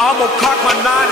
I'ma cock my nine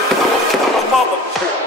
and mother.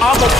Nine. Mother.